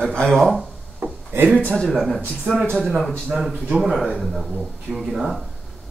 잘 봐요. L을 찾으려면 직선을 찾으려면 지나는 두 점을 알아야 된다고 기울기나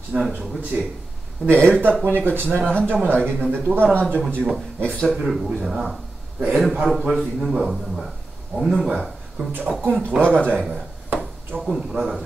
지나는 점 그치? 근데 L 딱 보니까 지나는 한 점은 알겠는데 또 다른 한 점은 지금 X좌표를 모르잖아 그러니까 L은 바로 구할 수 있는 거야 없는 거야? 없는 거야 그럼 조금 돌아가자 이거야 조금 돌아가자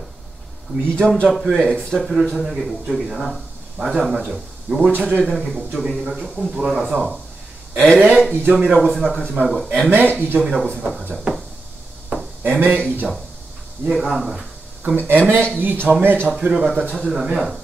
그럼 이 점 좌표의 X좌표를 찾는 게 목적이잖아 맞아 안 맞아? 요걸 찾아야 되는 게 목적이니까 조금 돌아가서 L의 2점이라고 생각하지 말고 M의 2점이라고 생각하자. M의 2점. 이해가 안 가? 그럼 M의 이 점의 좌표를 갖다 찾으려면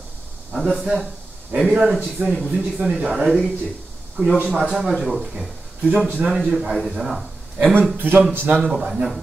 understand? M이라는 직선이 무슨 직선인지 알아야 되겠지? 그럼 역시 마찬가지로 어떻게? 두 점 지나는지를 봐야 되잖아. M은 두 점 지나는 거 맞냐고?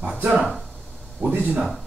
맞잖아. 어디 지나?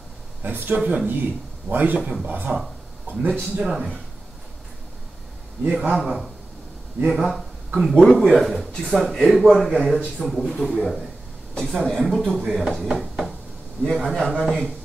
X좌표는 2, Y좌표는 마사. 겁내 친절하네. 이해가 안 가? 이해가? 그럼 뭘 구해야 돼? 직선 L 구하는 게 아니라 직선 뭐부터 구해야 돼? 직선 M부터 구해야지. 이해 가니 안 가니?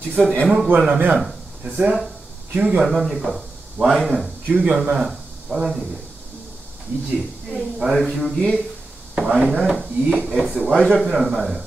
직선 M을 구하려면 됐어요? 기울기 얼마입니까? Y는 기울기 얼마야? 빨간 얘기야. 2지. 네. R 기울기 Y는 2X. Y 좌표는 얼마예요?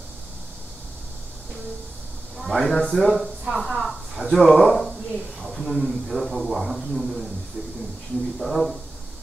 마이너스 4. 4죠? 예. 아픈 놈은 대답하고 안 아픈 놈들은 이 새끼들은 진욱이 따라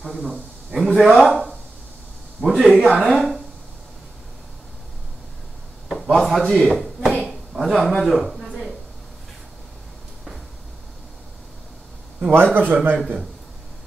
하기만 앵무새야? 먼저 얘기 안 해? 마 사지? 네. 맞아 안 맞아? 맞아요. 그럼 Y 값이 얼마일 때?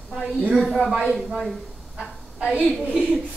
마일. 일을- 아, 마일. 마일. 아, 아, 1.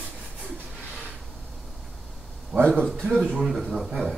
Y 값이 틀려도 좋으니까 대답해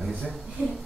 알겠어요?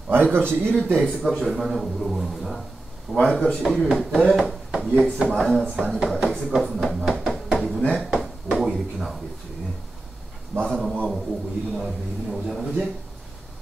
Y 값이 1일 때 X 값이 얼마냐고 물어보는 거잖아 Y 값이 1일 때 2X 마이너스 4니까 X 값은 얼마? 2분의 5 이렇게 나오겠지 마사 넘어가면 5고 2도 나오면 2분의 5잖아 그지?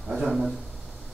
맞아 안 맞아?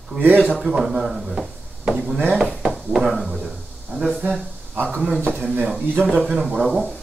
그럼 얘의 좌표가 얼마라는 거야? 2분의 5라는 거잖아 안데스텐? 아 그러면 이제 됐네요 이점 좌표는 뭐라고?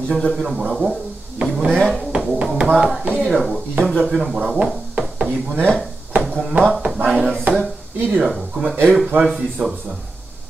이점 좌표는 뭐라고? 2분의 5,1이라고 이점 좌표는 뭐라고? 2분의 9, 마이너스 1이라고 그러면 L 구할 수 있어 없어?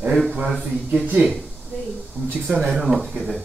L 구할 수 있겠지? 네. 그럼 직선 L은 어떻게 돼?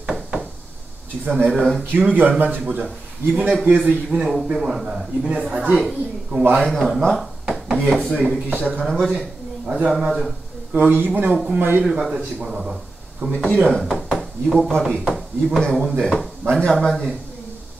직선 L은 기울기 얼마인지 보자 2분의 9에서 2분의 5 빼면 얼마야? 2분의 4지? 그럼 Y는 얼마? 2X 이렇게 시작하는 거지? 네. 맞아 안 맞아? 그 여기 2분의 5, 1을 갖다 집어넣어봐 그러면 1은 2 곱하기 2분의 5인데 맞니 안 맞니?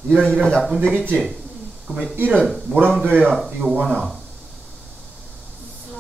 1은 1은 약분 되겠지? 그러면 1은 뭐랑 더해야 이거 5가 나와? 4.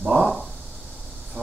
뭐? 4.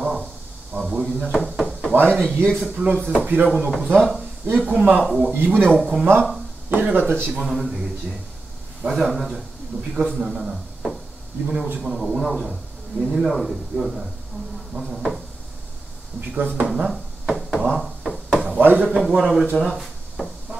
아, 모르겠냐, 좀? Y는 2x 플러스 b라고 놓고서 1, 5, 2분의 5, 1을 갖다 집어넣으면 되겠지. 맞아, 안 맞아? 너 b값은 얼마나? 2분의 5 집어넣어봐. 5 나오잖아. 얘는 1 나와야 돼. 얼마야? 맞아. 그럼 b값은 얼마? 아, 자, y좌표 구하라 그랬잖아.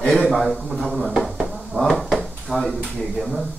l의 말, 그러면 답은 얼마? 아, 다 이렇게 얘기하면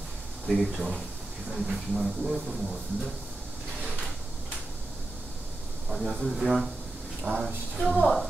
되겠죠. 계산이 좀 중간에 꼬였던 것 같은데. 아니야, 솔비야. 아씨. 저거